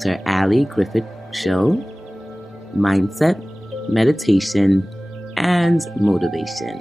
Dr. Ali Griffith Show Mindset, Meditation, and Motivation.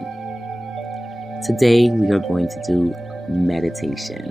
Today we are going to do meditation.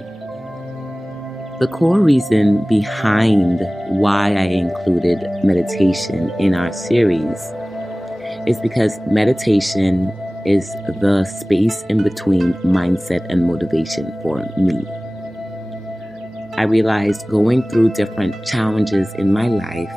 The core reason behind why I included meditation in our series is because meditation is the space in between mindset and motivation for me. I realized going through different challenges in my life,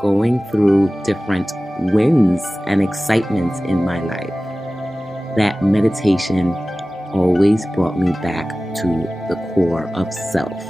going through different wins and excitements in my life, that meditation always brought me back to the core of self.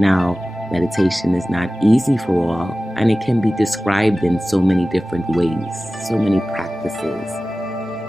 Now, meditation is not easy for all, and it can be described in so many different ways, so many practices.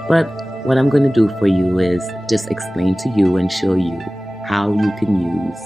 But what I'm going to do for you is just explain to you and show you how you can use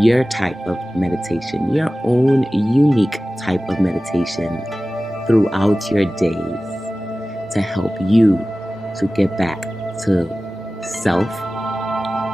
your type of meditation, your own unique type of meditation throughout your days to help you to get back to self,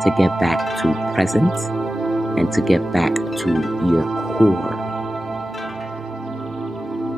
to get back to present, and to get back to your core.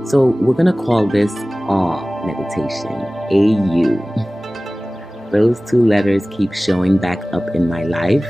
So, we're going to call this AW meditation, A U. Those two letters keep showing back up in my life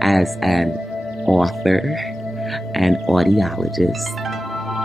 as an author, an audiologist,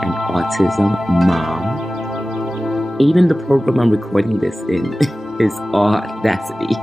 an autism mom. Even the program I'm recording this in is Audacity.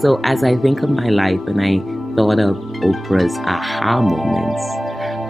So as I think of my life and I thought of Oprah's aha moments,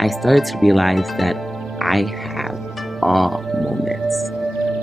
I started to realize that I have awe moments.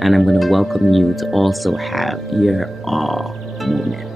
And I'm going to welcome you to also have your awe moments.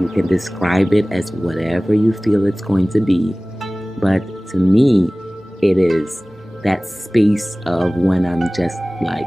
You can describe it as whatever you feel it's going to be. But to me, it is that space of when I'm just like,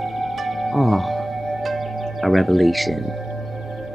oh, a revelation,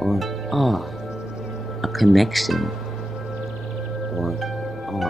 or oh, a connection, or oh,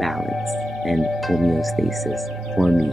balance and homeostasis for me.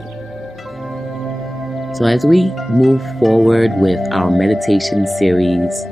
So, as we move forward with our meditation series,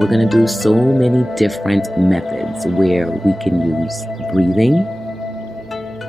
we're going to do so many different methods where we can use breathing,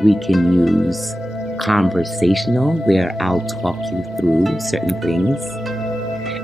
we can use conversational, where I'll talk you through certain things,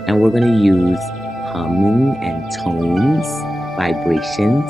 and we're going to use humming and tones, vibrations.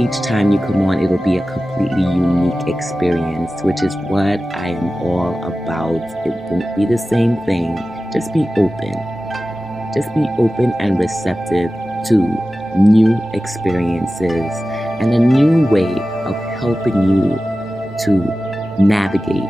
Each time you come on, it'll be a completely unique experience, which is what I am all about. It won't be the same thing. Just be open just be open and receptive to new experiences and a new way of helping you to navigate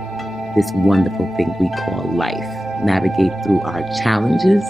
this wonderful thing we call life. Navigate through our challenges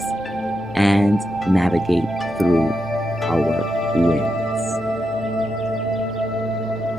and navigate through our wins.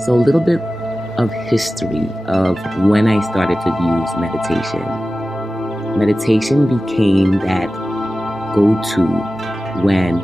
So, a little bit of history of when I started to use meditation. Meditation became that go to when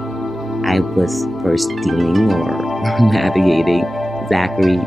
I was first dealing or navigating Zachary's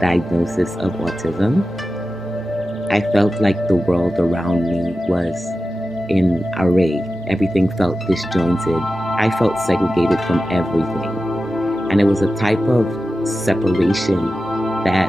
diagnosis of autism. I felt like the world around me was in array. Everything felt disjointed. I felt segregated from everything. And it was a type of separation that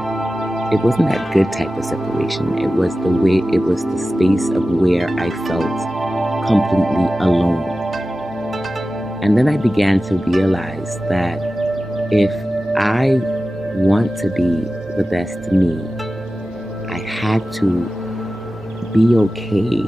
it wasn't that good type of separation. It was the way, it was the space of where I felt completely alone. And then I began to realize that if I want to be the best me, I had to be okay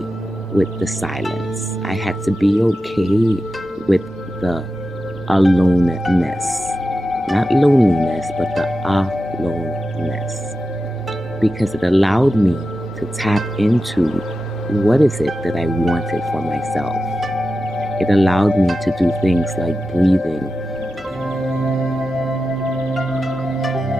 with the silence. I had to be okay with the aloneness. Not loneliness, but the aloneness. Because it allowed me to tap into what is it that I wanted for myself? It allowed me to do things like breathing.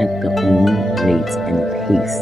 At the own rate and pace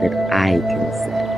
that I can set.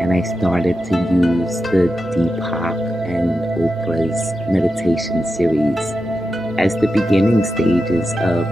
And I started to use the Deepak and Oprah's meditation series as the beginning stages of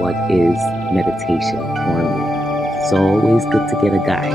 what is meditation for me. It's always good to get a guide.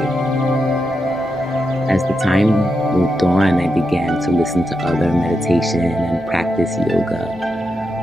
As the time moved on, I began to listen to other meditation and practice yoga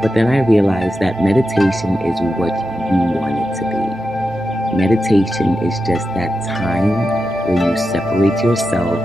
But then I realized that meditation is what you want it to be. Meditation is just that time where you separate yourself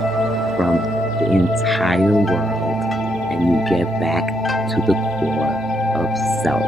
from the entire world and you get back to the core of self,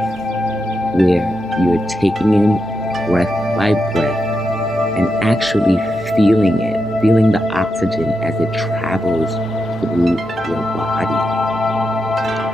where you're taking in breath by breath and actually feeling it, feeling the oxygen as it travels through your body.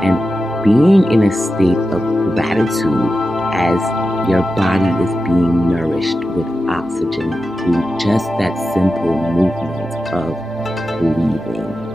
And being in a state of gratitude as your body is being nourished with oxygen through just that simple movement of breathing.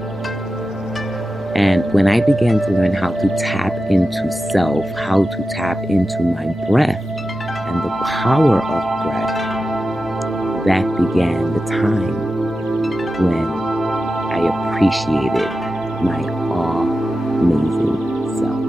And when I began to learn how to tap into self, how to tap into my breath and the power of breath, that began the time when I appreciated my amazing self.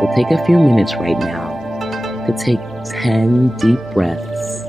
So take a few minutes right now to take 10 deep breaths,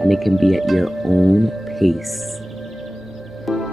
and it can be at your own pace.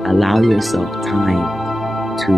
Allow yourself time to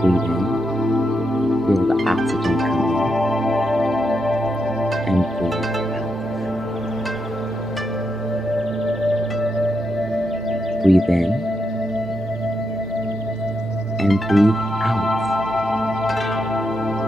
breathe in, feel the oxygen breathe in and breathe out.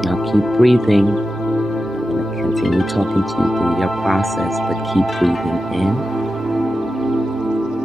Now keep breathing. I'm going to continue talking to you through your process, but keep breathing in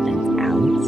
and out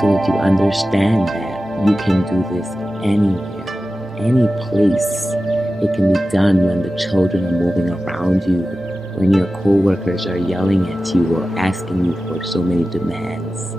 so that you understand that you can do this anywhere, any place. It can be done when the children are moving around you when your coworkers are yelling at you or asking you for so many demands.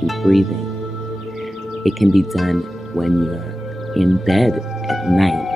Keep breathing. It can be done when you're in bed at night.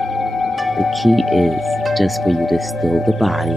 The key is just for you to still the body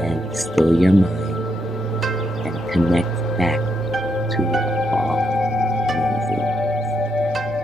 and still your mind and connect back to all amazing.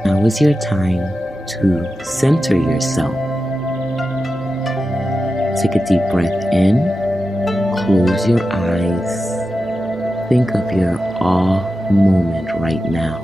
Now is your time to center yourself Take a deep breath in, close your eyes, think of your awe moment right now.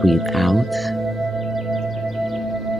Breathe out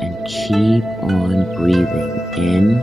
and keep on breathing in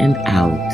and out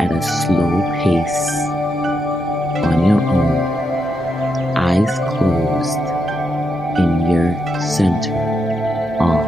at a slow pace on your own, eyes closed in your center of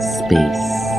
space.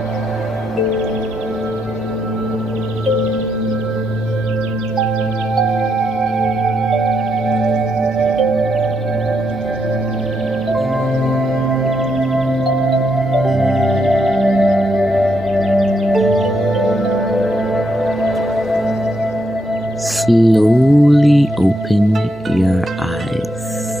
Open your eyes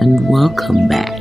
and welcome back.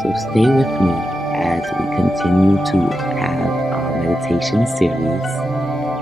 So stay with me as we continue to have our meditation series.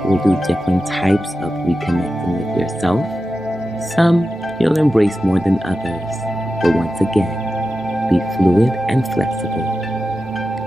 We'll do different types of reconnecting with yourself. Some you'll embrace more than others, but once again, be fluid and flexible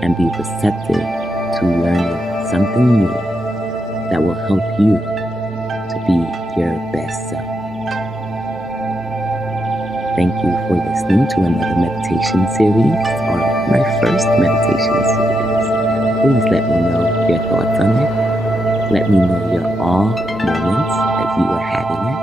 and be receptive to learning something new that will help you to be your best self. Thank you for listening to another meditation series or my first meditation series. Please let me know your thoughts on it. Let me know your awe moments as you are having it.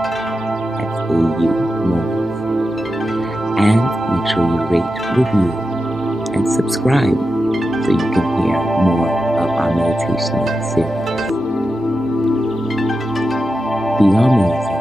That's AU moments. And make sure you rate, review, and subscribe so you can hear more of our meditation series. Be amazing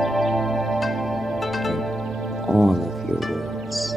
in all of your words,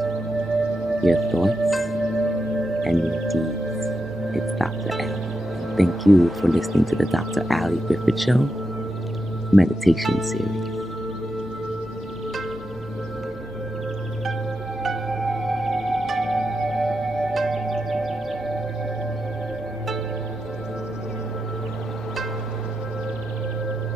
your thoughts, and your deeds. It's Dr. Ali. Thank you for listening to the Dr. Ali Griffith Show meditation series.